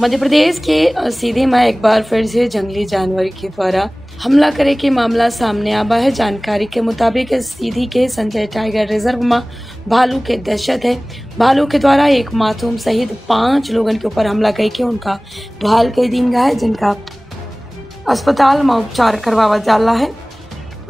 मध्य प्रदेश के सीधी में एक बार फिर से जंगली जानवर के द्वारा हमला करे के मामला सामने आवा है। जानकारी के मुताबिक सीधी के संजय टाइगर रिज़र्व में भालू के दहशत है। भालू के द्वारा एक मासूम सहित पाँच लोगों के ऊपर हमला करके उनका घायल कर दी गया है, जिनका अस्पताल में उपचार करवावा जाला है।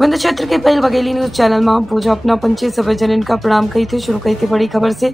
विंध्य क्षेत्र के पहल बघेली न्यूज़ चैनल में पूजा अपना पंचे सभी जन का प्रणाम कही थे शुरू कही थी बड़ी खबर से।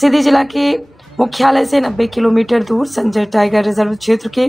सीधी जिला के मुख्यालय से 90 किलोमीटर दूर संजय टाइगर रिज़र्व क्षेत्र के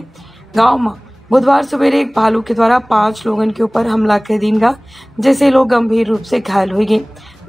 गाँव में बुधवार सवेरे एक भालू के द्वारा पाँच लोगों के ऊपर हमला कर दिन दीनगा जिससे लोग गंभीर रूप से घायल हो गए।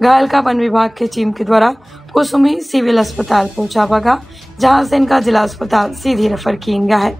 घायल का वन विभाग के टीम के द्वारा कुसुमी सिविल अस्पताल पहुंचावा गया, जहाँ से इनका जिला अस्पताल सीधी रेफर किया है।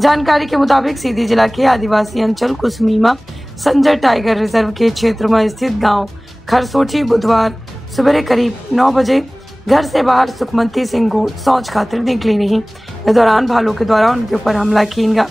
जानकारी के मुताबिक सीधी जिला के आदिवासी अंचल कुसमीमा संजय टाइगर रिज़र्व के क्षेत्र में स्थित गाँव खरसोची बुधवार सवेरे करीब नौ बजे घर से बाहर सुखमंती सिंह को शौच खातिर निकली नहीं। इस दौरान भालू के द्वारा उनके ऊपर हमला किया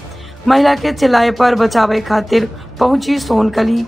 महिला के चिल्लाए पर बचावे खातिर पहुँची सोनकली,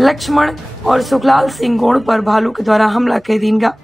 लक्ष्मण और सुखलाल सिंह गोड़ पर भालू के द्वारा हमला कर दीनगा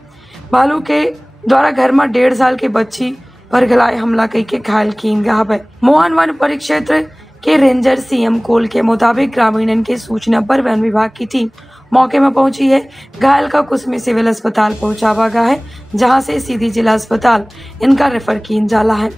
भालू के द्वारा घर में डेढ़ साल की बच्ची पर गलाए हमला कई के घायल कीनगा है। मोहन वन परिक्षेत्र के रेंजर सीएम कोल के मुताबिक ग्रामीणन के सूचना पर वन विभाग की टीम मौके में पहुँची है। घायल का कुसमी सिविल अस्पताल पहुंचावा गया है, जहाँ से सीधी जिला अस्पताल इनका रेफर किन जाला है।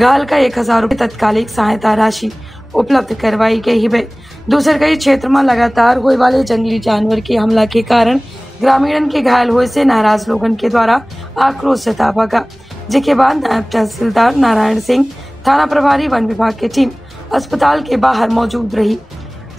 घायल का एक हज़ार रूपए तत्कालिक सहायता राशि उपलब्ध करवाई गई है। दूसरे कई क्षेत्र में लगातार हुए वाले जंगली जानवर के हमला के कारण ग्रामीणन के घायल हुए से नाराज़ लोगन के द्वारा आक्रोश जतावा गया। जिसके बाद नायब तहसीलदार नारायण सिंह, थाना प्रभारी वन विभाग की टीम अस्पताल के बाहर मौजूद रही।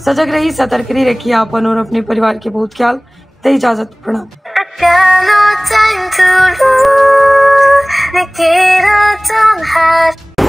सजग रही, सतर्क रही, रखी अपन और अपने परिवार के बहुत ख्याल। दे इजाज़त, प्रणाम।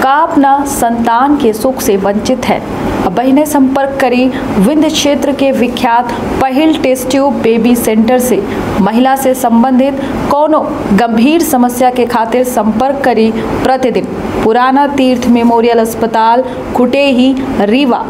का अपना संतान के सुख से वंचित है। बहने संपर्क करी विंद क्षेत्र के विख्यात पहल टेस्ट ट्यूब बेबी सेंटर से। महिला से संबंधित कोनो गंभीर समस्या के खातिर संपर्क करी प्रतिदिन। पुराना तीर्थ मेमोरियल अस्पताल खुटे ही रीवा।